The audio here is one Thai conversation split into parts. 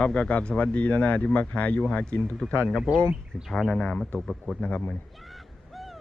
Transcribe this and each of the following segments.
ครับกกับสวัสดีนานาที่มาหาอยู่หากินทุก ๆ ท่านครับผมสิพานานามาตกปรากฏนะครับมือนี้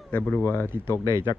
แต่บรู้ว่าที่ตกได้จัก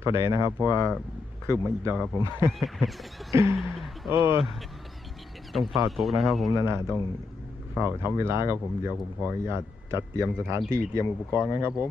เท่าใดนะครับ เพราะว่าคืบมาอีกแล้วครับผม โอ้ต้องเฝ้าตกนะครับ ผมนานาต้องเฝ้าทำเวลาครับผมเดี๋ยวผมขออนุญาตจัดเตรียมสถานที่เตรียมอุปกรณ์กันครับผม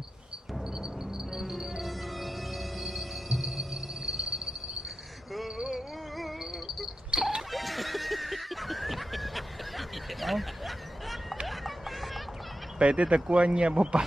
ไปแต่ตะกัวเงียบบไป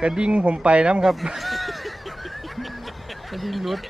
กระดิ่งผมไปน้ำครับ กระดิ่งรุด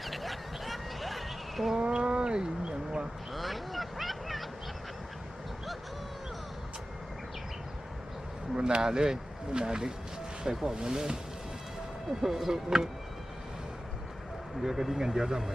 โอ้ยอหย่างวะบนนาเลยบนนาดึกไปพวกมันเลยเดี๋ยวก็ดิ้งกันเดียวจำไป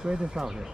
ช่วยจะเศร้าเลย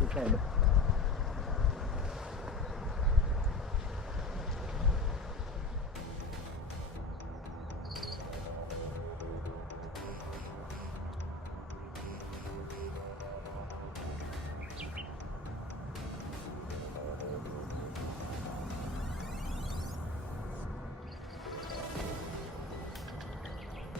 ดูใก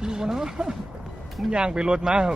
อยู่นะมึงยางไปรถมาครับ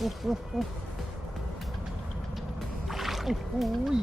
อุ๊ยอุ๊ยอุ๊ยโอ้โหย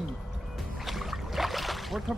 โอ้ครับ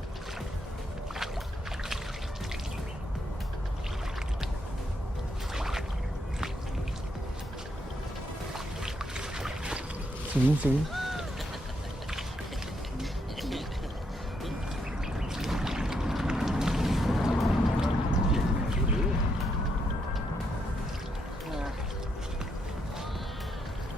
สูงสูง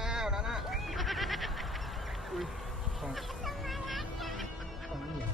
แรกมาแล้วนะนะอุ้ยของของนี่เหรอ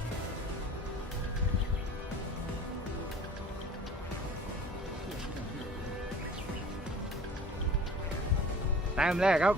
แต้มแรกครับ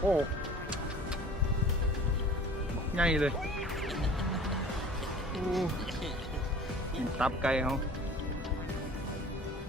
โอ้โหใหญ่เลยอู้กินตับไก่เขา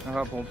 นะครับผม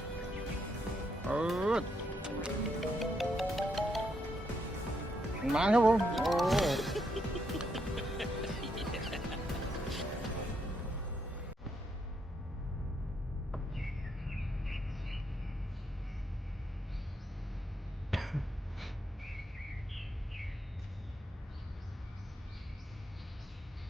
เออ มาครับผมโอ้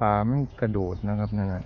ปลามันกระโดดนะครับนั่นน่ะ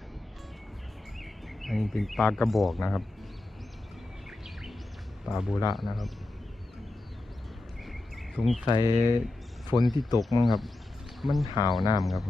อันนี้เป็นปลากระบอกนะครับ ปลาโบระนะครับ สงสัยฝนที่ตกมั้งครับ มันห่าวน้ำครับ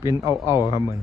เป็นเอาเอาครับเหมือน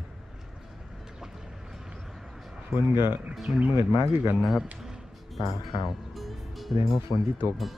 ฝนก็มันมืดมากขึ้นกันนะครับ ปลาห่าว แสดงว่าฝนที่ตกครับ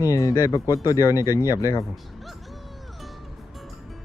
นี่ได้ปรากฏตัวเดียวนี่ก็เงียบเลยครับผม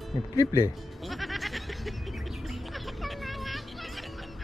เงียบกริบเลย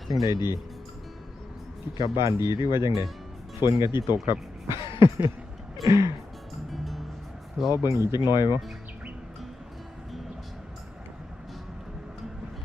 จังใดดี ที่กลับบ้านดีหรือว่าจังใดฝนกันที่ตกครับรอเบิ่งอีกจักหน่อยมั้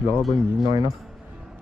รอเบิ่งอีกน่อยเนาะ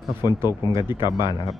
ถ้าฝนตกผมกันที่กลับบ้านนะครับ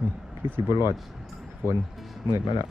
นี่คือสิบรอดฝน มืดมาแล้ว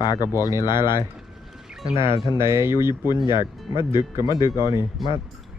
ปลากระบอกนี่ลายลายๆท่านนาท่านใดอยู่ญี่ปุ่นอยากมาดึกกับมาดึกเอานี่มา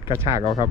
กระชากเอาครับ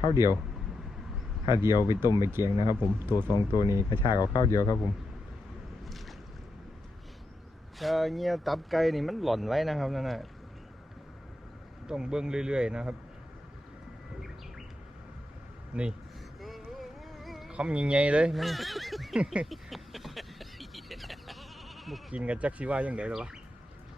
ข้าวเดียวข้าวเดียวไปต้มไปเกียงนะครับผมตัวสองตัวนี้กระชากเอาข้าวเดียวครับผมเออเงี้ยตับไก่นี่มันหล่อนไว้นะครับนั่นน่ะต้องเบิ้งเรื่อยๆนะครับ นี่ คำใหญ่ๆเลยมันบุกกินกันจักสิว่ายังไงหรอวะ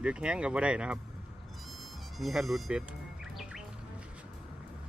เดือดแห้งกับว่าได้นะครับนี่ฮะรูดเบ็ด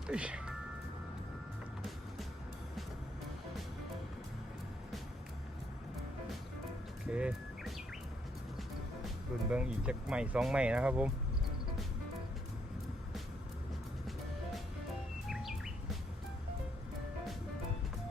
เอ้ยโอเค รุ่นเบิ้งอีกจักใหม่สองใหม่นะครับผม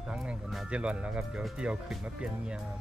ล้างนั่นก็น่าจะหล่อนแล้วครับ เดี๋ยวที่เอาขึ้นมาเปลี่ยนเงียครับ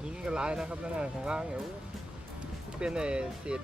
หินก็หลายนะครับนั่นน่ะข้างล่างเนี่ยโอ้เป็นไอ้เศษ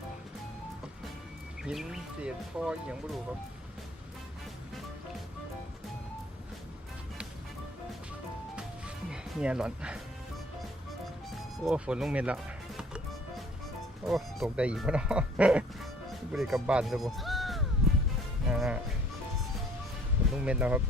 หินเศษท่ออย่างบ่รู้ครับเนี่ยหล่อน โอ้ ฝนลงเม็ดแล้ว โอ้ ตกได้อีกเนาะไม่ได้กลับบ้านซะบ่อ่าฝนลงเม็ดแล้วครับ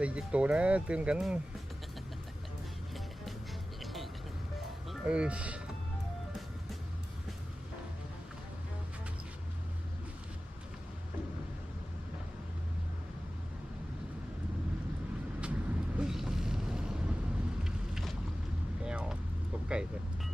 đây dịch tù đó tương cảnh ừ nghèo 盖的。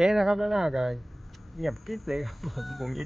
เคนะครับแล้วหน้าก็เงียบกิ๊บเลยครับผมผมยิ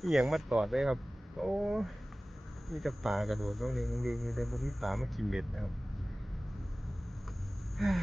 เอียงมาตอดเลยครับ โอ้มีแต่ปลากระโดดต้องเรียงเรียงอยู่แต่ผมมีปลามากินเบ็ดนะครับ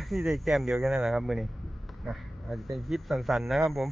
ที่ได้แต้มเดียวแค่นั้นแหละครับมือนี้นะอาจจะเป็นคลิปสั้นๆนะครับ ผม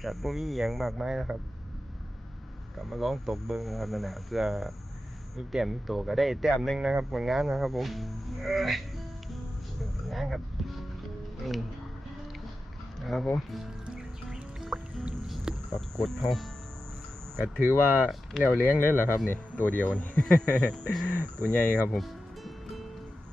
แต่พวกมีเอียงมากมายนะครับกลับมาลองตกเบิ้งนะครับนั่นแหละเพื่อมีแต้มมีโตก็ได้แต้มหนึ่งนะครับผลงานนะครับ ผมงานครับนี่ ครับผมปรากฏเขาก็ถือว่าแล้วเลี้ยงเลยเหรอครับนี่ ตัวเดียวนี่ ตัวใหญ่ครับผม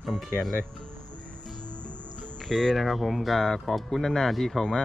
ทำแขนเลย โอเคนะครับผมก็ขอบคุณนานาที่เข้ามา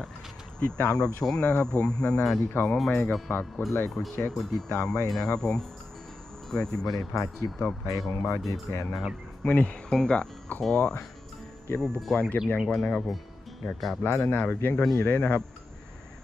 ติดตามรับชมนะครับผมนานาที่เข้ามาใหม่ก็ฝากกดไลค์กดแชร์กดติดตามไว้นะครับผมเพื่อจะไม่ได้พลาดคลิปต่อไปของบ่าวเจแปนนะครับเมื่อนี้ผมก็ขอเก็บอุปกรณ์เก็บยังก่อนนะครับผม อยากราบร้านนานาไปเพียงเท่านี้เลยนะครับ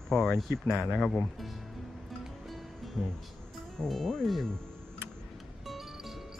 พอกันคลิปหนานะครับผมนี่โอ้ย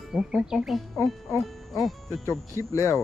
โอ้โอ้โอ้โอ้โอ้โอ้จะจบคลิปแล้ว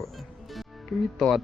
ก็มีตอด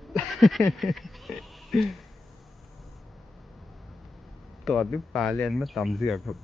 ตอดหรือปลาเล่นมาต่ำเสือกครับ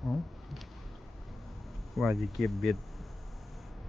เอ้าว่าจะเก็บเบ็ด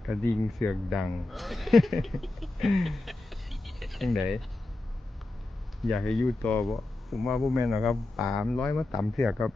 กระดิ่งเสือกดัง ยังไดอยากให้อยู่ต่อบ่ผมว่าผู้แม่นหรอกครับปามร้อยมาต่ำเสียครับ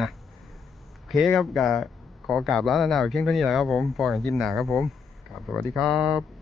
นะโอเคครับก็ขอกราบร้านนานาเพียงเท่านี้แหละครับผมพอกันกินหนาครับผมครับสวัสดีครับ